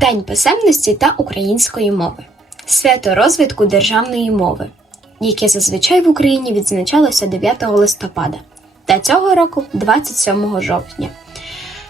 День писемності та української мови. Свято розвитку державної мови, яке зазвичай в Україні відзначалося 9 листопада та цього року 27 жовтня.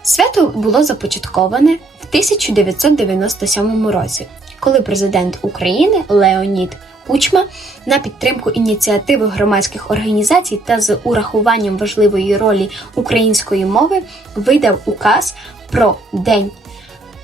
Свято було започатковане в 1997 році, коли президент України Леонід Кучма на підтримку ініціативи громадських організацій та з урахуванням важливої ролі української мови видав указ про День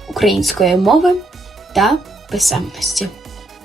української мови та писемності.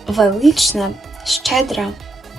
Велична, щедра,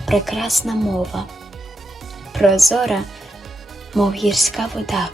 прекрасна мова, прозора, мов гірська вода.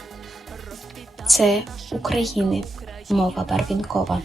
Це України мова барвінкова.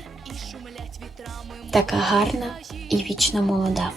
Така гарна і вічно молода.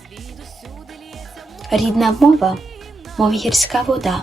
Рідна мова, мов гірська вода.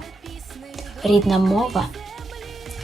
Рідна мова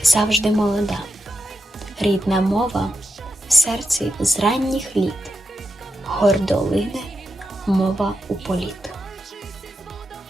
завжди молода. Рідна мова в серці з ранніх літ. Гордо лине мова у політ.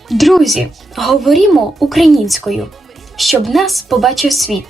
Друзі, говоримо українською, щоб нас побачив світ,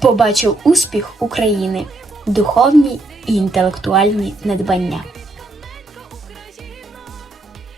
побачив успіх України, духовні і інтелектуальні надбання.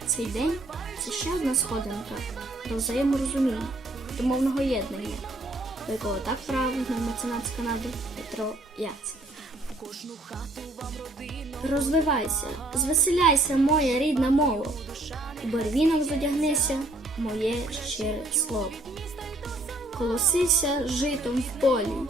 Цей день це ще одна сходинка до взаєморозуміння, до мовного єднання, до якого так прагнув меценат з Канади Петро Яц. Розвивайся, звеселяйся, моя рідна мова. У барвінок задягнися, моє щире слово. Колосися житом в полі,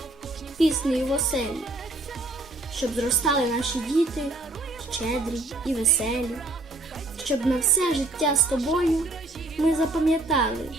піснею в оселі, щоб зростали наші діти щедрі і веселі щоб на все життя з тобою ми запам'ятали,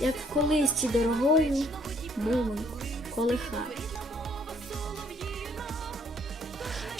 як в колисці дорогою мовоньку колихали.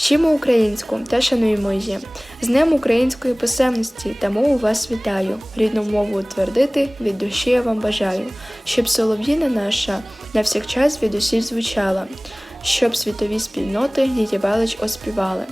Вчимо українську та шануємо її. З Днем української писемності та мову вас вітаю. Рідну мову утвердити від душі я вам бажаю, щоб солов'їна наша на всякчас від усіх звучала, щоб світові спільноти її велич оспівали.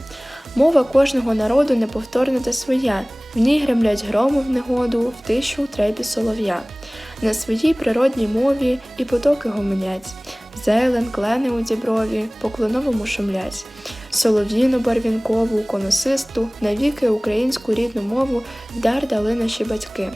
Мова кожного народу неповторна та своя, в ній гремлять громи в негоду, в тишу трепі солов'я. На своїй природній мові і потоки гомонять, зелен, клени у діброві, по клоновому шумлять. Солов'їну барвінкову, коносисту, навіки українську рідну мову дар дали наші батьки.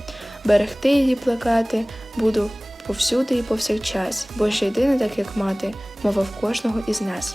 Берегти її плекати буду повсюди і повсякчас, бо ж єдине так як мати, мова в кожного із нас.